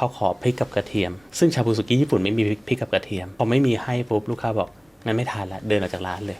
เขาขอพริกกับกระเทียม ซึ่งชาบูสุกี้ญี่ปุ่นไม่มีพริกกับกระเทียม พอไม่มีให้ปุ๊บลูกค้าบอกงั้นไม่ทานละเดินออกจากร้านเลย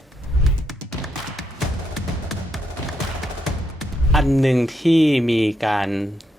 อันหนึ่งที่มีการ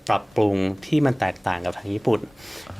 ปรับปรุงที่มันแตกต่างกับทางญี่ปุ่น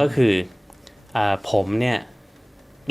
ก็คืออผมเนี่ย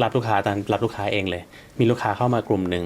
รับลูกค้าตอนรับลูกค้าเองเลย มีลูกค้าเข้ามากลุ่มหนึ่ง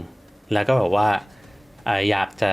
แล้วก็แบบว่าอาอยากจะ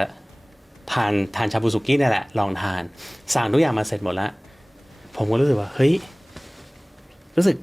ทานทานชาบูสุกี้นี่แหละลองทานสั่งทุกอย่างมาเสร็จหมดแล้ว ผมก็รู้สึกว่าเฮ้ยรู้สึก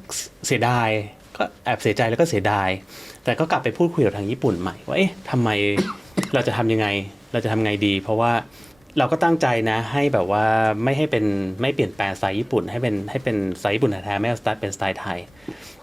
เสียดาย ก็แอบเสียใจแล้วก็เสียดาย แต่ก็กลับไปพูดคุยกับทางญี่ปุ่นใหม่ว่าเอ๊ะทำไมเราจะทำยังไง เราจะทำไงดี เพราะว่าเราก็ตั้งใจนะ ให้แบบว่าไม่ให้เป็นไม่เปลี่ยนแปลงสไตล์ญี่ปุ่น ให้เป็นให้เป็นสไตล์ญี่ปุ่นแท้ๆไม่เอาสไตล์เป็นสไตล์ไทย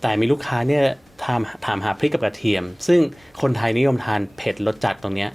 แต่มีลูกค้าเนี่ยถามถามหาพริกกับกระเทียม ซึ่งคนไทยนิยมทานเผ็ดรสจัดตรงเนี้ย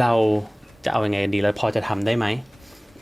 เราจะเอาอยัางไงดีเราพอจะทำได้ไหม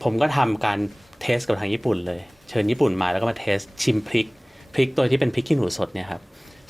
ผมก็ทำการเทสกับทางญี่ปุ่นเลย เชิญญี่ปุ่นมาแล้วก็มาเทสชิมพริกพริกตัวที่เป็นพริกขี้หนูสดเนี่ยครับ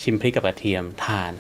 ชิมพริกกับกระเทียมทาน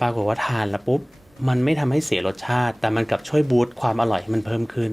ปรากฏว่าทานแล้วปุ๊บมันไม่ทำให้เสียรสชาติ แต่มันกลับช่วยบูตความอร่อยให้มันเพิ่มขึ้น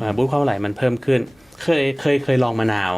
อ่าบูตความอร่อยมันเพิ่มขึ้น เคยเคยเคยลองมะนาว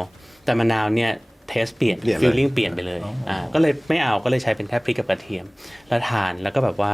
แต่มะนาวเนี่ยเทสเปลี่ยนเปลี่ยนเลยฟิลลิ่งเปลี่ยนไปเลยอ่าก็เลยไม่เอาก็เลยใช้เป็นแค่พริกกับกระเทียม แล้วทานแล้วก็แบบว่า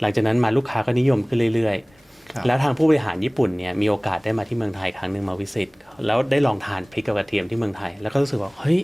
หลังจากนั้นมาลูกค้าก็นิยมขึ้นเรื่อยครับๆ แล้วทางผู้บริหารญี่ปุ่นเนี่ยมีโอกาสได้มาที่เมืองไทยครั้งหนึ่งมาวิสิตแล้วได้ลองทานพริกกับกระเทียมที่เมืองไทย แล้วก็รู้สึกว่าเฮ้ย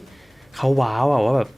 เขาว้าวอะว่าแบบ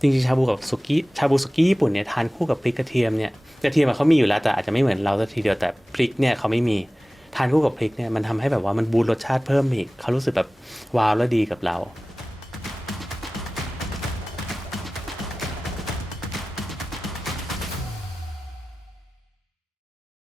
จริงๆชาบูกับสุกี้ชาบูสุกี้ญี่ปุ่นเนี่ยทานคู่กับพริกกระเทียมเนี่ยกระเทียมเขามีอยู่แล้วแต่อาจจะไม่เหมือนเราสักทีเดียวแต่พริกเนี่ยเขาไม่มีทานคู่กับพริกเนี่ยมันทำให้แบบว่ามันบูรรสชาติเพิ่มอีกเขารู้สึกแบบว้าวและดีกับเรา